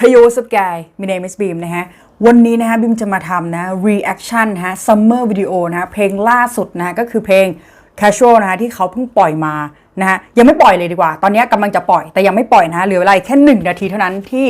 Hey yo what's up guy my name is Beam นะฮะ วันนี้นะฮะบิมจะมาทำนะ reaction นะฮะ summer video นะฮะ เพลงล่าสุดนะฮะ ก็คือเพลง casual นะฮะ ที่เขาเพิ่งปล่อยมานะฮะ ยังไม่ปล่อยเลยดีกว่า ตอนนี้กำลังจะปล่อย แต่ยังไม่ปล่อยนะฮะ เหลือเวลาแค่ 1 นาทีเท่านั้นที่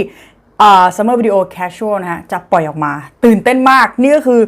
อ่า summer video casual นะฮะ จะปล่อยออกมา ตื่นเต้นมาก นี่ก็คือ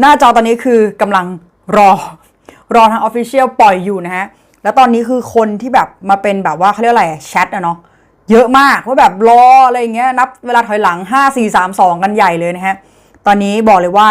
หน้าจอตอนนี้คือกำลังรอ รอทาง official ปล่อยอยู่นะฮะ แล้วตอนนี้คือคนที่แบบมาเป็นแบบว่าเขาเรียกอะไรแชทอะเนาะ เยอะมากว่าแบบรออะไรอย่างเงี้ยนับเวลาถอยหลัง 5 4 3 2 กันใหญ่เลยนะฮะ ตอนนี้บอกเลยว่า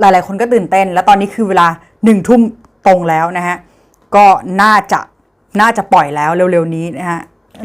หลาย ๆ คนก็ตื่นเต้น แล้วตอนนี้คือเวลาหนึ่งทุ่มตรงแล้วนะฮะ ก็น่าจะน่าจะปล่อยแล้วเร็ว ๆ นี้นะฮะ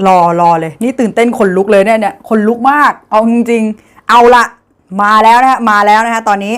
รอรอเลย นี่ตื่นเต้นขนลุกเลยเนี่ยเนี่ยขนลุกมาก เอาจริง ๆ เอาละมาแล้วนะฮะ มาแล้วนะฮะ ตอนนี้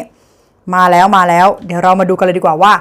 มาแล้วมาแล้ว เดี๋ยวเรามาดูกันเลยดีกว่าว่า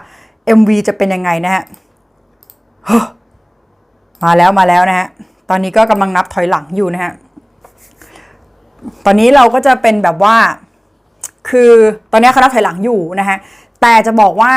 MV จะเป็นยังไงนะฮะมาแล้วมาแล้วนะฮะ ตอนนี้ก็กำลังนับถอยหลังอยู่นะฮะ ตอนนี้เราก็จะเป็นแบบว่า คือตอนนี้เขานับถอยหลังอยู่นะฮะ แต่จะบอกว่า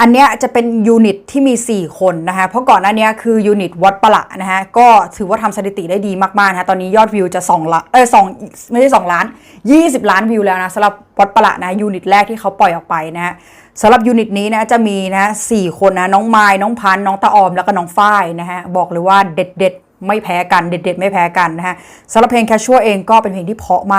อันเนี้ยจะเป็นยูนิตที่มี 4 คนนะคะ เพราะก่อนหน้านี้คือยูนิตวัดประละนะฮะก็ถือว่าทำสถิติได้ดีมากๆนะฮะตอนนี้ยอดวิวจะ2ล้านเออสองไม่ใช่2ล้าน 20 ล้านวิวแล้วนะสำหรับวัดประละนะยูนิตแรกที่เขาปล่อยออกไปนะฮะสำหรับยูนิตนี้นะจะมีนะสี่คนนะน้องไม้น้องพันน้องตาออมแล้วก็น้องฝ้ายนะฮะบอกเลยว่าเด็ดเด็ดๆไม่แพ้กันเด็ดเด็ด ๆ ไม่แพ้กันนะฮะสำหรับเพลง Casual เองก็เป็นเพลงที่เพาะม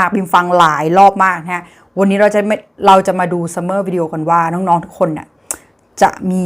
ากบิมฟังหลายรอบมากนะฮะวันนี้เราจะไม่เราจะมาดูซัมเมอร์วิดีโอกันว่าน้อง ๆ ทุกคนเนี่ย จะมี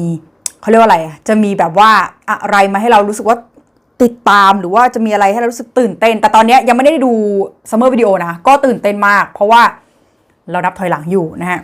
เขาเรียกว่าอะไรอะจะมีแบบว่าอะไรมาให้เรารู้สึกว่าติดตามหรือว่าจะมีอะไรให้เรารู้สึกตื่นเต้น แต่ตอนนี้ยยังไม่ได้ดูซัมเมอร์วิดีโอนะ ก็ตื่นเต้นมาก เพราะว่าเรานับถอยหลังอยู่นะฮะ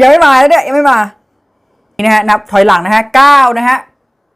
ยังไม่มาแล้วเนี่ยยังไม่มานี่นะฮะนับถอยหลังนะฮะเก้านะฮะ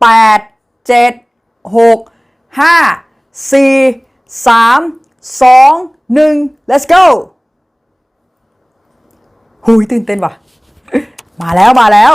แปดเจ็ดหกห้าสี่สามสองหนึ่ง let's go หุยตื่นเต้นว่ะ มาแล้วมาแล้ว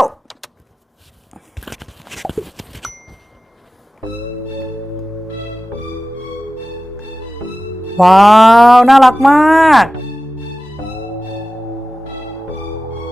ว้าว น่ารักมาก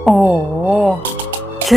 โอ้โหเช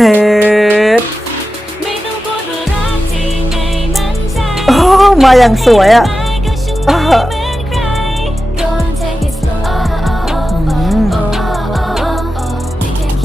ดไม่ต้องพูดว่ารักที่ไงมันใจโอ้มาอย่างสวยอะ่ะ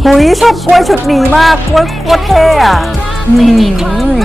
หุยชอบกล้วยชุดนี้มากกล้วยโคตรเท่อะอืม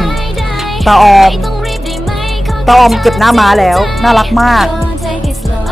ตาออมไต้องรีบได้ไหมขตาออมเก็บหน้าม้าแล้ว น่ารักมาก Go and take it slow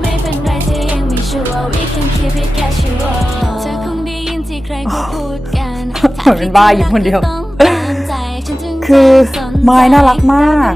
ไม่เป็นไรถ้ายังไม่ชัวร์ we can keep it casual เธอคงได้ยินที่ใครเขาพูดกันเหมือนเป็นบ้าอยู่คนเดียวต้องตามใจฉันถึงคือไม้น่ารักมาก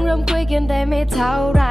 รวมคุยกันได้ไม่เท่าไหร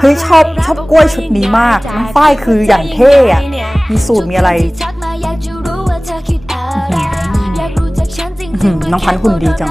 เฮ้ยชอบชอบกล้วยชุดนี้มากน้องฝ้ายคืออย่างเท่อะมีสูตรมีอะไรทักมาอยากจะรู้ว่าเธอคิดอะไรอยากรู้จักฉันจริงๆอื้อหือน้องพันธุ์หุ่นดีจัง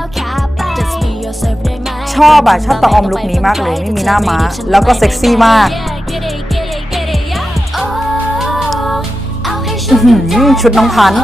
Just be yourself ได้ไหมชอบอะชอบตาออมลุคนี้มากเลยไม่มีหน้าม้า แล้วก็เซ็กซี่มากอื้อหือชุดน้องพันธุ์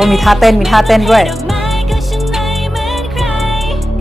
มันใจโอ้มีท่าเต้นมีท่าเต้นด้วยดอกไม้ก็ฉันไม่เหมือนใคร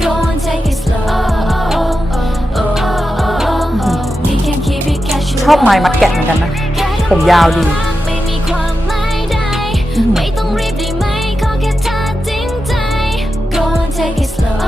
Go and take it slow We can keep it casual ชอบไม้มัดแกะเหมือนกันนะ ผมยาวดีไม่มีความหมายใดไม่ต้องรีบได้ไหมขอแค่เธอจริงใจ Go and take it slow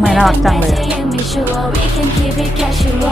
ไม่น่ารักจังเลยอะยังไม่ชัวร์ We can keep it casual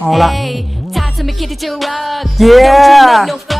เอาละ Hey ถ้าเธอไม่คิดที่จะรัก Yeah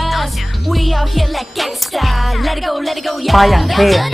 We out here like gangsta Let it go let it go yeah ป้าอย่างเท่อะ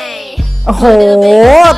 Hey โอ้โห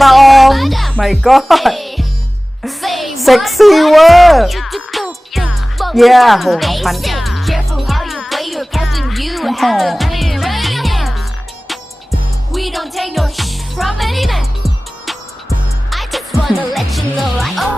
ตาออม my god เซ็กซี่เวอร์ Yeah โหน้องพันธุ์ Careful how you play your cards and you โอ้โห have a clear hand. We don't take no sh from any man. I just wanna let you know like oh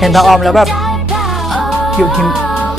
เห็นตาออมแล้วแบบหยุดยิ้ม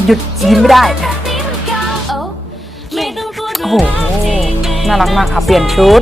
หยุดยิ้มไม่ได้ไม่ต้องพูด โห น่ารักมากอะ เปลี่ยนชุด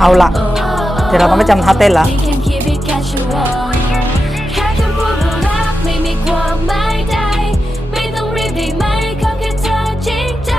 เอาละเดี๋ยวเราต้องไปจำท่าเต้นละน่ารักไม่มีความหมายใดไม่ต้องรีบได้ไหมขอแค่เธอจริงจ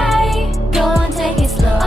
Go and take it slow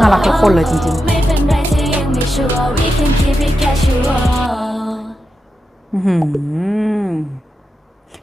น่ารักทุกคนเลยจริงไ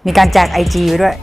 มีการแจกไอจีไว้ด้วย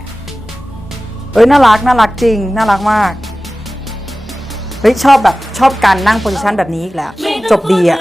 เอ้ยน่ารักน่ารักจริง น่ารักมาก เฮ้ยชอบแบบชอบการนั่งโพสิชันแบบนี้อีกแล้ว จบดีอะ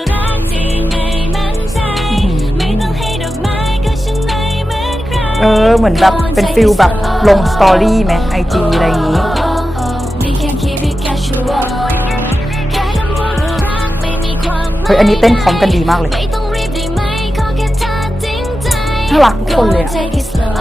เออ เหมือนแบบเป็นฟิลแบบลงสตอรี่ไหมไอจีอะไรอย่างงี้ เฮ้ย อันนี้เต้นพร้อมกันดีมากเลยารักทุกคนเลยอะ Take it slow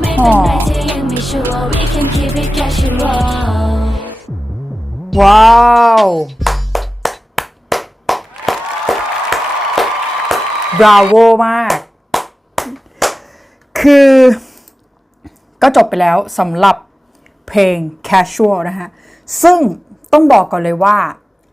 ไม่เป็นไรที่ยังไม่ชัวร์ we can keep it casual ว้าวบราโวมาก คือก็จบไปแล้วสำหรับเพลง Casual นะฮะ ซึ่งต้องบอกก่อนเลยว่า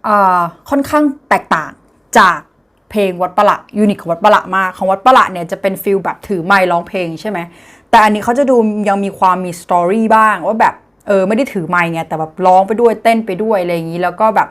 อ่าค่อนข้างแตกต่างจาก เพลงวัดประหละยูนิคของวัดประหละมากของวัดประหละเนี่ยจะเป็นฟิลแบบถือไมค์ร้องเพลงใช่ไหมแต่อันนี้เขาจะดูยังมีความมีสตอรี่บ้างว่าแบบเออไม่ได้ถือไมค์ไงแต่แบบร้องไปด้วยเต้นไปด้วยอะไรอย่างนี้แล้วก็แบบ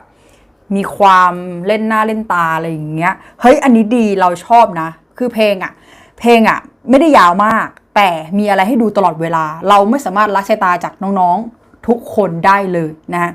มีความเล่นหน้าเล่นตาอะไรอย่างเงี้ยเฮ้ยอันนี้ดีเราชอบนะ คือเพลงอะเพลงอะไม่ได้ยาวมาก แต่มีอะไรให้ดูตลอดเวลา เราไม่สามารถละสายตาจากน้องๆทุกคนได้เลยนะฮะ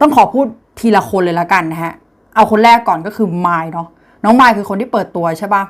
ต้องขอพูดทีละคนเลยละกันนะฮะเอาคนแรกก่อนก็คือไมายเนาะ น้องไมายคือคนที่เปิดตัวใช่ปะ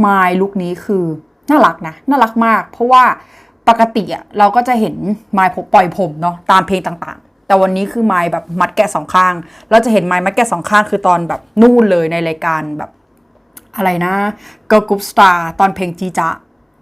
ไมายลุคนี้คือน่ารักนะน่ารักมาก เพราะว่าปกติอะเราก็จะเห็นไมายผมปล่อยผมเนาะตามเพลงต่างๆ แต่วันนี้คือไมายแบบมัดแกะสองข้าง เราจะเห็นไมายมัดแกะสองข้างคือตอนแบบนู่นเลยในรายการแบบอะไรนะ Girl Group Star ตอนเพลงจีจะ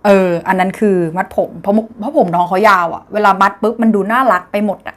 เออ อันนั้นคือมัดผม เพราะเพราะผมน้องเขายาวอะเวลามัดปุ๊บมันดูน่ารักไปหมดอะ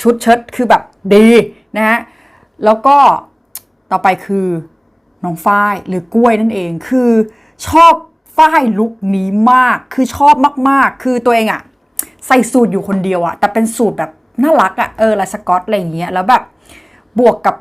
ชุดเชิ้ตคือแบบดีนะฮะ แล้วก็ต่อไปคือ น้องฝ้ายหรือกล้วยนั่นเองคือชอบฝ้ายลุคนี้มาก คือชอบมากๆ คือตัวเองอะใส่สูตรอยู่คนเดียวอะแต่เป็นสูตรแบบน่ารักอะเออลายสกอตอะไรอย่างเงี้ยแล้วแบบบวกกับ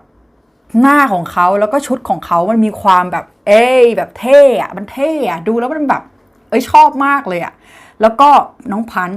หน้าของเขาแล้วก็ชุดของเขามันมีความแบบ เอ้ยแบบเท่อะมันเท่อะดูแล้วมันแบบ เอ้ยชอบมากเลยอะแล้วก็น้องพัน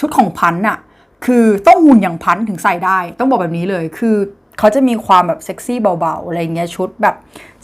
ชุดของพันอะคือต้องหุ่นอย่างพันถึงใส่ได้ ต้องบอกแบบนี้เลย คือ เขาจะมีความแบบเซ็กซี่เบาๆอะไรเงี้ยชุดแบบ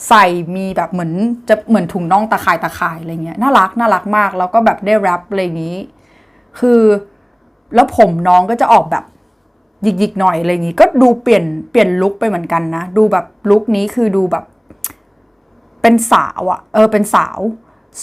ใส่มีแบบเหมือนจะเหมือนถุงน่องตะข่ายตะข่ายอะไรเงี้ยน่ารักน่ารักมากแล้วก็แบบได้แรปอะไรอย่างนี้ คือแล้วผมน้องก็จะออกแบบหยิกๆหน่อยอะไรอย่างงี้ก็ดูเปลี่ยนเปลี่ยนลุคไปเหมือนกันนะ ดูแบบลุคนี้คือดูแบบ เป็นสาวอะเออเป็นสาว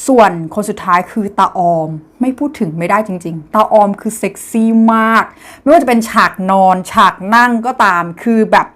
ส่วนคนสุดท้ายคือตาออม ไม่พูดถึงไม่ได้จริง ๆ ตาออมคือเซ็กซี่มาก ไม่ว่าจะเป็นฉากนอน ฉากนั่งก็ตามคือแบบ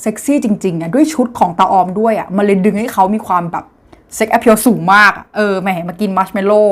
เซ็กซี่จริงๆอะด้วยชุดของตาออมด้วยอะมันเลยดึงให้เขามีความแบบเซ็กแอพเพลสูงมาก เออแหมมากินมัชเมลโล่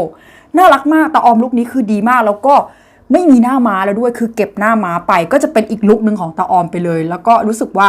น่ารักมากตาออมลุคนี้คือดีมากแล้วก็ไม่มีหน้าม้าแล้วด้วยคือเก็บหน้าม้าไปก็จะเป็นอีกลุคหนึ่งของตาออมไปเลย แล้วก็รู้สึกว่า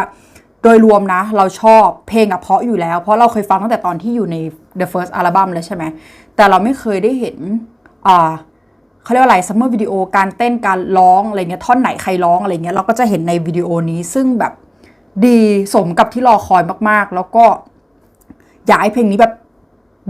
โดยรวมนะ เราชอบเพลงอะเพราะอยู่แล้ว เพราะเราเคยฟังตั้งแต่ตอนที่อยู่ใน The First Album เลยใช่ไหม แต่เราไม่เคยได้เห็นอ่าเขาเรียกว่าอะไรซัมเมอร์วิดีโอการเต้นการร้องอะไรเงี้ยท่อนไหนใครร้องอะไรเงี้ยเราก็จะเห็นในวิดีโอนี้ซึ่งแบบ ดีสมกับที่รอคอยมากๆ แล้วก็อยากให้เพลงนี้แบบ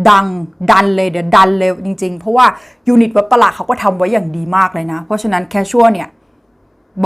ดังดันเลยเดี๋ยวดันเลยจริง ๆ เพราะว่ายูนิตวัดประหลาดเขาก็ทำไว้อย่างดีมากเลยนะ เพราะฉะนั้นแคชชัวเนี่ย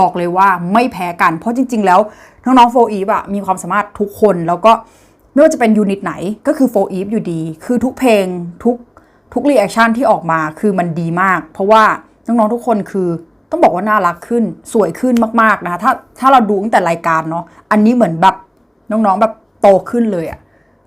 บอกเลยว่าไม่แพ้กัน เพราะจริง ๆ แล้วน้องๆโฟอีฟอะมีความสามารถทุกคนแล้วก็ไม่ว่าจะเป็นยูนิตไหนก็คือโฟอีฟอยู่ดี คือทุกเพลงทุกทุกรีแอคชั่นที่ออกมาคือมันดีมาก เพราะว่าน้องๆทุกคนคือ ต้องบอกว่าน่ารักขึ้นสวยขึ้นมากๆนะคะถ้าถ้าเราดูตั้งแต่รายการเนาะอันนี้เหมือนแบบน้องๆแบบโตขึ้นเลยอะ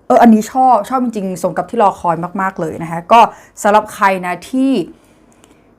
เอออันนี้ชอบชอบจริงๆสมกับที่รอคอยมากๆเลยนะคะก็สำหรับใครนะที่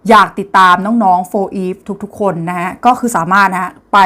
อยากติดตามน้องๆ4 Eve ทุกๆ คนนะฮะ ก็คือสามารถนะฮะ ไป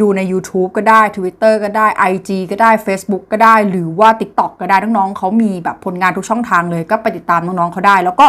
ดูใน YouTube ก็ได้ Twitter ก็ได้ IG ก็ได้ Facebook ก็ได้ หรือว่า TikTok ก็ได้ น้องๆเขามีแบบผลงานทุกช่องทางเลย ก็ไปติดตามน้องๆเขาได้ แล้วก็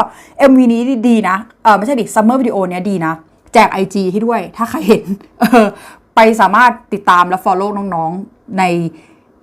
MV นี้ดีๆนะ เออไม่ใช่ดิ Summer Video เนี้ยดีนะ จก IG ให้ด้วย ถ้าใครเห็นเออไปสามารถติดตามและ follow น้องๆ ใน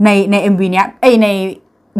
ในใน MV เนี้ยเอใน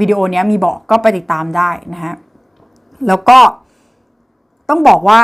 วิดีโอเนี้ยมีบอกก็ไปติดตามได้นะฮะ แล้วก็ต้องบอกว่า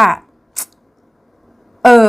เออ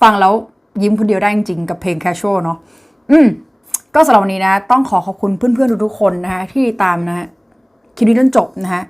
ฟังแล้วยิ้มคนเดียวได้จริงๆ กับเพลง casual เนาะอืม ก็สำหรับวันนี้นะ ต้องขอขอบคุณเพื่อนๆ ทุกๆคนนะฮะ ที่ติดตามนะฮะคลิปนี้จนจบนะฮะ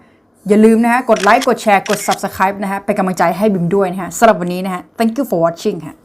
อย่าลืมนะฮะ กดไลค์ กดแชร์ กด subscribe นะฮะ เป็นกำลังใจให้บิมด้วยนะฮะสำหรับวันนี้นะฮะ thank you for watching ฮะ